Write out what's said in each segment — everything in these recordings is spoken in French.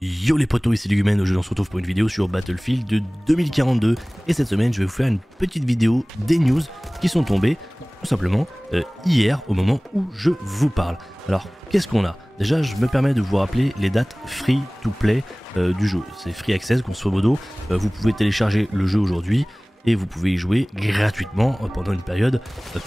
Yo les potos, ici Lugumen, aujourd'hui on se retrouve pour une vidéo sur Battlefield 2042 et cette semaine je vais vous faire une petite vidéo des news qui sont tombées tout simplement euh, hier au moment où je vous parle. Alors qu'est-ce qu'on a? Déjà je me permets de vous rappeler les dates free to play euh, du jeu. C'est free access grosso modo, euh, vous pouvez télécharger le jeu aujourd'hui et vous pouvez y jouer gratuitement pendant une période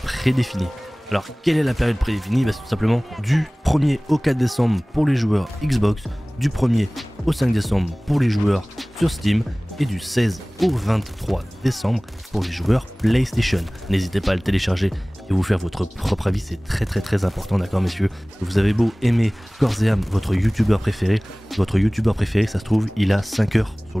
prédéfinie. Alors, quelle est la période prédéfinie? Bah, tout simplement du 1er au 4 décembre pour les joueurs Xbox, du 1er au 5 décembre pour les joueurs sur Steam et du 16 au 23 décembre pour les joueurs PlayStation. N'hésitez pas à le télécharger et vous faire votre propre avis, c'est très très très important, d'accord messieurs? Vous avez beau aimer corps votre youtubeur préféré, votre youtubeur préféré, ça se trouve, il a 5 heures sur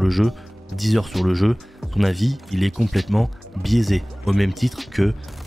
le jeu, 10 heures sur le jeu, son avis, il est complètement biaisé. Au même titre que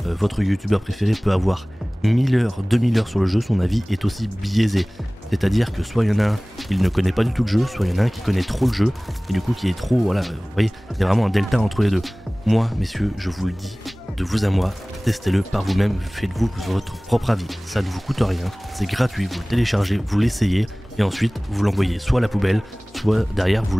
euh, votre youtubeur préféré peut avoir 1000 heures, 2000 heures sur le jeu, son avis est aussi biaisé. C'est-à-dire que soit il y en a un qui ne connaît pas du tout le jeu, soit il y en a un qui connaît trop le jeu, et du coup qui est trop, voilà, vous voyez, il y a vraiment un delta entre les deux. Moi, messieurs, je vous le dis, de vous à moi, testez-le par vous-même, faites-vous votre propre avis. Ça ne vous coûte rien, c'est gratuit, vous le téléchargez, vous l'essayez, et ensuite vous l'envoyez soit à la poubelle, soit derrière vous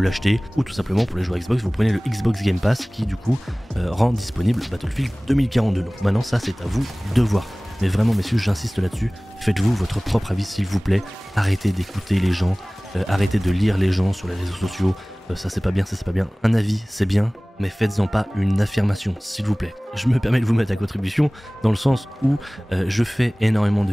l'achetez, ou tout simplement pour les joueurs Xbox, vous prenez le Xbox Game Pass qui du coup euh, rend disponible Battlefield 2042. Donc maintenant ça c'est à vous de voir. Mais vraiment messieurs, j'insiste là-dessus, faites-vous votre propre avis s'il vous plaît, arrêtez d'écouter les gens, euh, arrêtez de lire les gens sur les réseaux sociaux, euh, ça c'est pas bien, ça c'est pas bien. Un avis c'est bien, mais faites-en pas une affirmation, s'il vous plaît. Je me permets de vous mettre à contribution dans le sens où je fais énormément de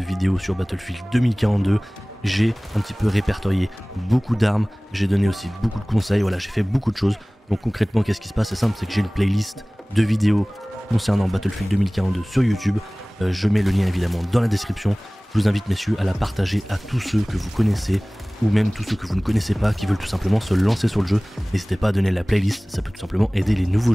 vidéos sur Battlefield 2042 j'ai un petit peu répertorié beaucoup d'armes, j'ai donné aussi beaucoup de conseils, voilà, j'ai fait beaucoup de choses. Donc concrètement, qu'est-ce qui se passe? C'est simple, c'est que j'ai une playlist de vidéos concernant Battlefield 2042 sur YouTube. Euh, je mets le lien évidemment dans la description. Je vous invite messieurs à la partager à tous ceux que vous connaissez ou même tous ceux que vous ne connaissez pas qui veulent tout simplement se lancer sur le jeu. N'hésitez pas à donner la playlist, ça peut tout simplement aider les nouveaux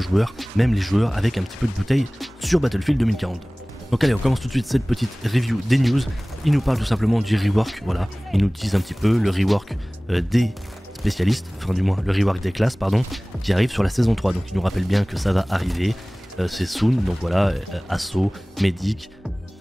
joueurs, même les joueurs avec un petit peu de bouteille sur Battlefield 2042. Donc allez, on commence tout de suite cette petite review des news. Il nous parle tout simplement du rework, voilà. Il nous disent un petit peu le rework euh, des spécialistes, enfin du moins le rework des classes, pardon, qui arrive sur la saison 3. Donc il nous rappelle bien que ça va arriver. Euh, c'est soon, donc voilà, euh, assaut, médic,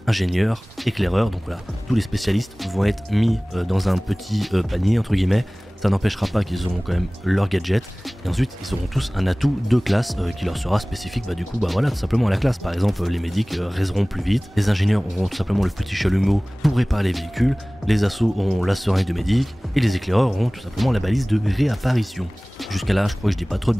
ingénieur, éclaireur, donc voilà, tous les spécialistes vont être mis dans un petit panier entre guillemets ça n'empêchera pas qu'ils auront quand même leur gadget. Et ensuite, ils auront tous un atout de classe euh, qui leur sera spécifique, bah du coup, bah voilà, tout simplement à la classe. Par exemple, les médics euh, réseront plus vite, les ingénieurs auront tout simplement le petit chalumeau pour réparer les véhicules, les assauts auront la seringue de médic, et les éclaireurs auront tout simplement la balise de réapparition. Jusqu'à là, je crois que je dis pas trop de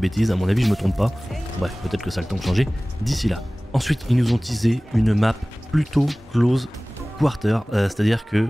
bêtises, à mon avis, je me trompe pas. Bref, peut-être que ça a le temps de changer d'ici là. Ensuite, ils nous ont teasé une map plutôt close quarter, euh, c'est-à-dire que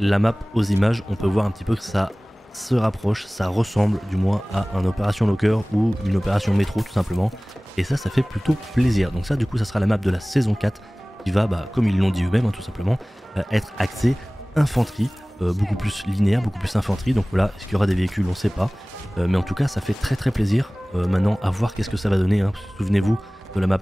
la map aux images, on peut voir un petit peu que ça se rapproche, ça ressemble du moins à un opération locker ou une opération métro tout simplement. Et ça, ça fait plutôt plaisir. Donc ça, du coup, ça sera la map de la saison 4 qui va, bah, comme ils l'ont dit eux-mêmes, hein, tout simplement, euh, être axée infanterie, euh, beaucoup plus linéaire, beaucoup plus infanterie. Donc voilà, est-ce qu'il y aura des véhicules, on sait pas. Euh, mais en tout cas, ça fait très très plaisir. maintenant, à voir qu'est-ce que ça va donner. Hein. Souvenez-vous de la map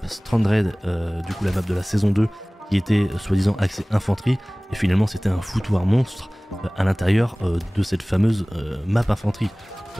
Strandred, du coup la map de la saison 2, était soi-disant axée infanterie. Et finalement, c'était un foutoir monstre à l'intérieur euh, de cette fameuse euh, map infanterie.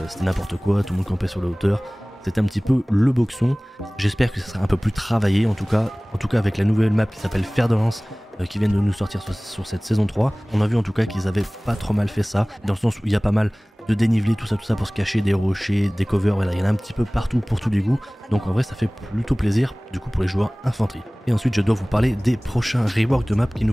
Euh, c'était n'importe quoi, tout le monde campait sur la hauteur. C'était un petit peu le boxon. J'espère que ça sera un peu plus travaillé, en tout cas, en tout cas avec la nouvelle map qui s'appelle Fer de Lance, qui vient de nous sortir sur, cette saison 3. On a vu en tout cas qu'ils avaient pas trop mal fait ça, dans le sens où il y a pas mal de déniveler, tout ça, tout ça pour se cacher des rochers, des covers, voilà, il y en a un petit peu partout pour tous les goûts. Donc en vrai, ça fait plutôt plaisir, du coup, pour les joueurs infanterie. Et ensuite, je dois vous parler des prochains reworks de map qui nous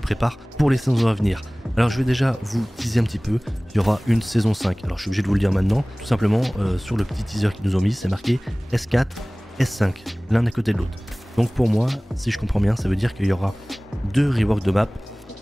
préparent pour les saisons à venir. Alors je vais déjà vous teaser un petit peu, il y aura une saison 5. Alors je suis obligé de vous le dire maintenant, tout simplement, euh, sur le petit teaser qu'ils nous ont mis, c'est marqué S4, S5, l'un à côté de l'autre. Donc pour moi, si je comprends bien, ça veut dire qu'il y aura deux reworks de map,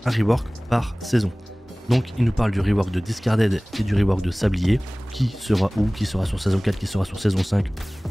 un rework par saison. Donc il nous parle du rework de Discarded et du rework de Sablier. Qui sera où Qui sera sur saison 4 Qui sera sur saison 5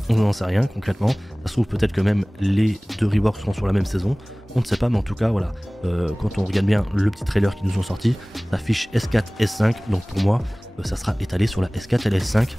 On n'en sait rien concrètement. Ça se trouve peut-être que même les deux reworks seront sur la même saison. On ne sait pas, mais en tout cas, voilà. Euh, quand on regarde bien le petit trailer qui nous ont sorti, ça affiche S4, S5. Donc pour moi, euh, ça sera étalé sur la S4 et la S5.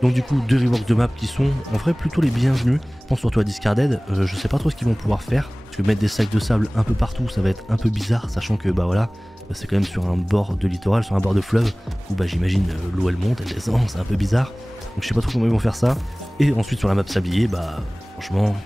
Donc du coup, deux reworks de map qui sont en vrai plutôt les bienvenus. Pense surtout à Discarded. Euh, je sais pas trop ce qu'ils vont pouvoir faire. Parce que mettre des sacs de sable un peu partout, ça va être un peu bizarre, sachant que bah voilà, c'est quand même sur un bord de littoral, sur un bord de fleuve, où bah, j'imagine euh, l'eau elle monte, elle descend, c'est un peu bizarre. Donc je sais pas trop comment ils vont faire ça. Et ensuite sur la map sablier, bah franchement,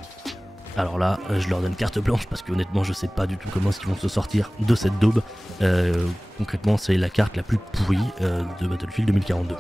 alors là, euh, je leur donne carte blanche parce que honnêtement, je sais pas du tout comment est-ce qu'ils vont se sortir de cette daube. Euh, concrètement, c'est la carte la plus pourrie de Battlefield 2042.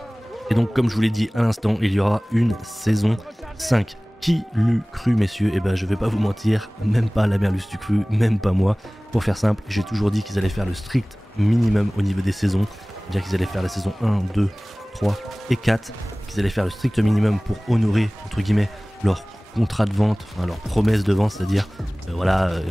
Et donc comme je vous l'ai dit à l'instant, il y aura une saison 5. Qui l'eût cru messieurs? Eh ben je vais pas vous mentir, même pas la merlus du cru, même pas moi. Pour faire simple, j'ai toujours dit qu'ils allaient faire le strict minimum au niveau des saisons. C'est-à-dire qu'ils allaient faire la saison 1, 2, 3 et 4. Qu'ils allaient faire le strict minimum pour honorer, entre guillemets, leur contrat de vente, enfin leur promesse de vente, c'est-à-dire euh, voilà, euh,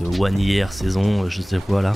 euh, one year, saison, je sais quoi là.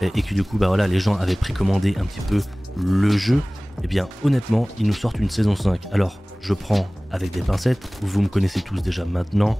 Et, que du coup, bah les gens avaient précommandé un petit peu le jeu. Et eh bien honnêtement, ils nous sortent une saison 5. Alors, je prends avec des pincettes, vous me connaissez tous déjà maintenant.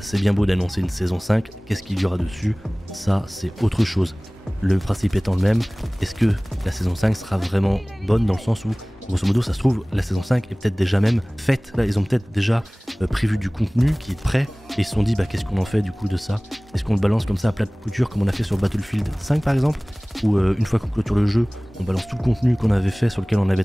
c'est bien beau d'annoncer une saison 5, qu'est-ce qu'il y aura dessus? Ça, c'est autre chose. Le principe étant le même, est-ce que la saison 5 sera vraiment bonne dans le sens où, grosso modo, ça se trouve, la saison 5 est peut-être déjà même faite. Là, ils ont peut-être déjà euh, prévu du contenu qui est prêt et ils se sont dit, bah, qu'est-ce qu'on en fait du coup de ça? Est-ce qu'on le balance comme ça à plat de couture comme on a fait sur Battlefield 5 par exemple? Ou euh, une fois qu'on clôture le jeu, on balance tout le contenu qu'on avait fait, sur lequel on avait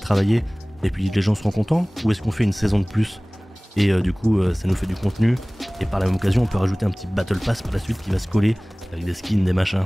travaillé et puis les gens seront contents Ou est-ce qu'on fait une saison de plus? Et euh, du coup ça nous fait du contenu et par la même occasion on peut rajouter un petit battle pass par la suite qui va se coller avec des skins, des machins.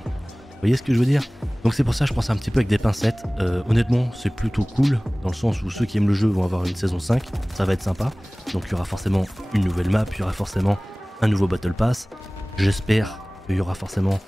Vous voyez ce que je veux dire? Donc c'est pour ça que je pense un petit peu avec des pincettes. Euh, honnêtement, c'est plutôt cool, dans le sens où ceux qui aiment le jeu vont avoir une saison 5, ça va être sympa. Donc il y aura forcément une nouvelle map, il y aura forcément un nouveau Battle Pass. J'espère qu'il y aura forcément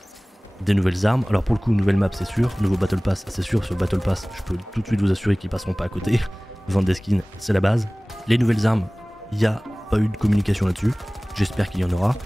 des nouvelles armes. Alors pour le coup, nouvelle map c'est sûr, nouveau Battle Pass c'est sûr, sur Battle Pass je peux tout de suite vous assurer qu'ils passeront pas à côté. Vendre des skins, c'est la base. Les nouvelles armes, il n'y a pas eu de communication là-dessus. J'espère qu'il y en aura.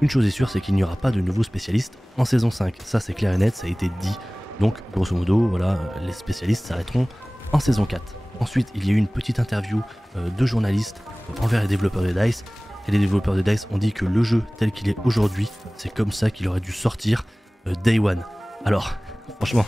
Une chose est sûre, c'est qu'il n'y aura pas de nouveaux spécialistes en saison 5. Ça, c'est clair et net, ça a été dit. Donc, grosso modo, voilà, les spécialistes s'arrêteront en saison 4. Ensuite, il y a eu une petite interview euh, de journalistes envers les développeurs de DICE. Et les développeurs de DICE ont dit que le jeu tel qu'il est aujourd'hui, c'est comme ça qu'il aurait dû sortir euh, Day One. Alors, franchement,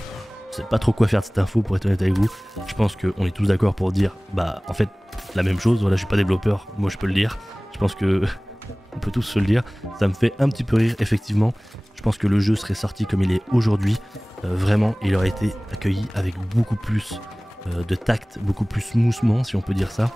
sais pas trop quoi faire de cette info pour être honnête avec vous. Je pense qu'on est tous d'accord pour dire, bah, en fait, la même chose. Voilà, je suis pas développeur, moi je peux le dire. Je pense que on peut tous se le dire. Ça me fait un petit peu rire, effectivement. Je pense que le jeu serait sorti comme il est aujourd'hui. Euh, vraiment, il aurait été accueilli avec beaucoup plus euh, de tact, beaucoup plus smoothement, si on peut dire ça.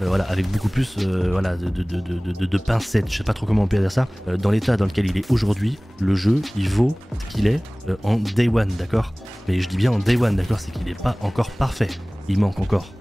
Euh, voilà, avec beaucoup plus voilà, de, de, pincettes, je sais pas trop comment on peut dire ça. dans l'état dans lequel il est aujourd'hui, le jeu, il vaut ce qu'il est en day one, d'accord? Mais je dis bien en day one, d'accord? C'est qu'il n'est pas encore parfait. Il manque encore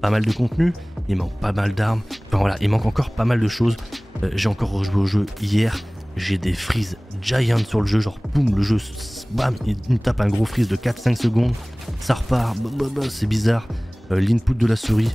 pas mal de contenu, il manque pas mal d'armes, enfin voilà, il manque encore pas mal de choses. Euh, j'ai encore rejoué au jeu hier, j'ai des freeze giant sur le jeu, genre boum, le jeu, bam, il me tape un gros freeze de 4-5 secondes, ça repart, c'est bizarre. Euh, l'input de la souris,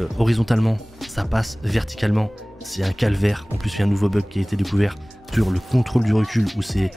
euh, horizontalement, ça passe verticalement, c'est un calvaire. En plus, il y a un nouveau bug qui a été découvert sur le contrôle du recul où c'est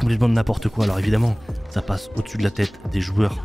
complètement n'importe quoi. Alors évidemment, ça passe au-dessus de la tête des joueurs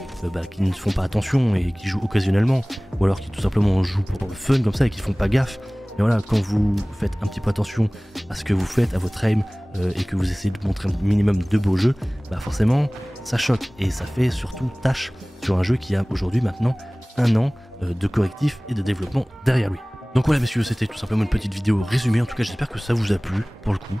bah, qui ne font pas attention et qui jouent occasionnellement, ou alors qui tout simplement jouent pour le fun comme ça et qui font pas gaffe. Mais voilà, quand vous faites un petit peu attention à ce que vous faites, à votre aim, euh, et que vous essayez de montrer un minimum de beaux jeux, bah forcément, ça choque. Et ça fait surtout tâche sur un jeu qui a aujourd'hui maintenant un an euh, de correctif et de développement derrière lui. Donc voilà messieurs, c'était tout simplement une petite vidéo résumée. En tout cas, j'espère que ça vous a plu pour le coup.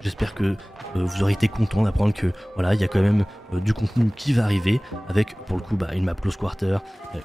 J'espère que euh, vous aurez été content d'apprendre que voilà, il y a quand même du contenu qui va arriver avec pour le coup bah, une map close quarter,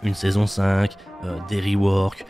une saison 5, des reworks,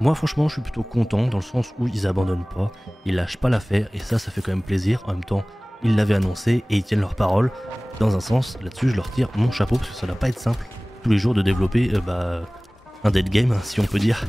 moi franchement je suis plutôt content dans le sens où ils abandonnent pas, ils lâchent pas l'affaire et ça ça fait quand même plaisir. En même temps ils l'avaient annoncé et ils tiennent leur parole. Dans un sens là-dessus je leur tire mon chapeau parce que ça doit pas être simple tous les jours de développer euh, bah, un dead game si on peut dire.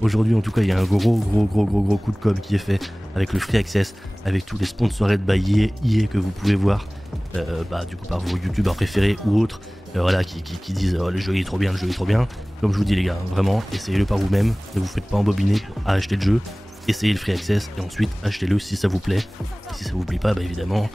Aujourd'hui en tout cas il y a un gros gros gros gros gros coup de com qui est fait avec le free access, avec tous les sponsorés de EA, EA que vous pouvez voir euh, bah, du coup par vos youtubeurs préférés ou autres. Euh, voilà, qui, disent oh, le jeu est trop bien, le jeu est trop bien. Comme je vous dis les gars, vraiment, essayez-le par vous-même, ne vous faites pas embobiner à acheter le jeu, essayez le free access et ensuite achetez-le si ça vous plaît. si ça vous plaît pas, bah évidemment,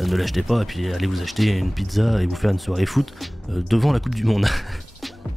euh, ne l'achetez pas et puis allez vous acheter une pizza et vous faire une soirée foot devant la Coupe du Monde.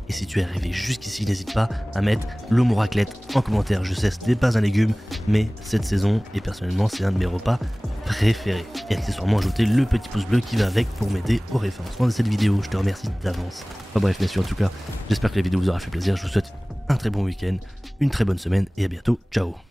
Et si tu es arrivé jusqu'ici, n'hésite pas à mettre le mot raclette en commentaire. Je sais, ce n'est pas un légume, mais cette saison, et personnellement, c'est un de mes repas préférés. Et accessoirement, ajouter le petit pouce bleu qui va avec pour m'aider au référencement de cette vidéo. Je te remercie d'avance. Enfin bref, messieurs, en tout cas, j'espère que la vidéo vous aura fait plaisir. Je vous souhaite un très bon week-end, une très bonne semaine et à bientôt. Ciao